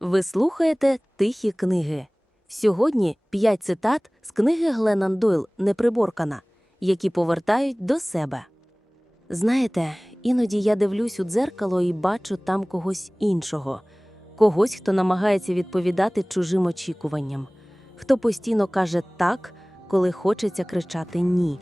Ви слухаєте Тихі книги. Сьогодні п'ять цитат з книги Гленнан Дойл Неприборкана, які повертають до себе. Знаєте, іноді я дивлюсь у дзеркало і бачу там когось іншого, когось, хто намагається відповідати чужим очікуванням, хто постійно каже так, коли хочеться кричати ні,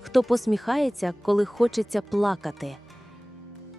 хто посміхається, коли хочеться плакати.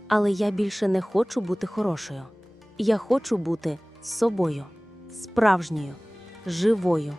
Але я більше не хочу бути хорошою. Я хочу бути собою, справжньою, живою.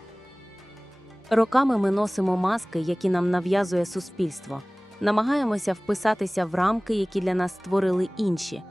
Роками ми носимо маски, які нам нав'язує суспільство, намагаємося вписатися в рамки, які для нас створили інші.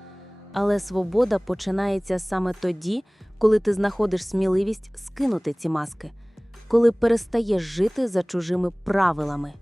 Але свобода починається саме тоді, коли ти знаходиш сміливість скинути ці маски, коли перестаєш жити за чужими правилами.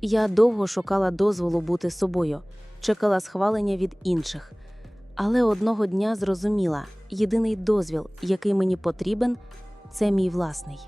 Я довго шукала дозволу бути собою, чекала схвалення від інших. Але одного дня зрозуміла, єдиний дозвіл, який мені потрібен, це мій власний.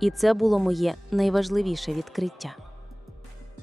І це було моє найважливіше відкриття.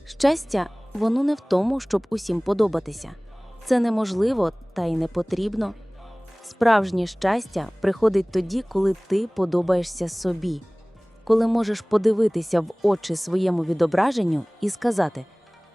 Щастя, воно не в тому, щоб усім подобатися. Це неможливо та й не потрібно. Справжнє щастя приходить тоді, коли ти подобаєшся собі, коли можеш подивитися в очі своєму відображенню і сказати: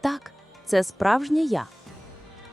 Так, це справжнє я.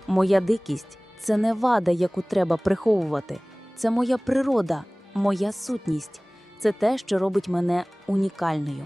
Моя дикість це не вада, яку треба приховувати. Це моя природа, моя сутність. Це те, що робить мене унікальною.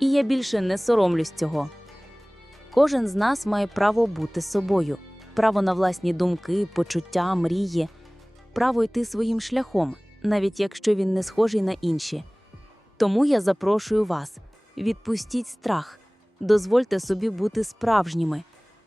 І я більше не соромлюсь цього. Кожен з нас має право бути собою, право на власні думки, почуття, мрії, право йти своїм шляхом, навіть якщо він не схожий на інші. Тому я запрошую вас: відпустіть страх, дозвольте собі бути справжніми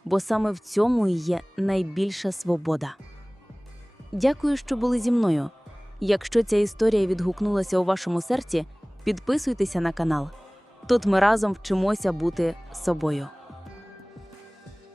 бо саме в цьому і є найбільша свобода. Дякую, що були зі мною. Якщо ця історія відгукнулася у вашому серці, підписуйтеся на канал. Тут ми разом вчимося бути собою.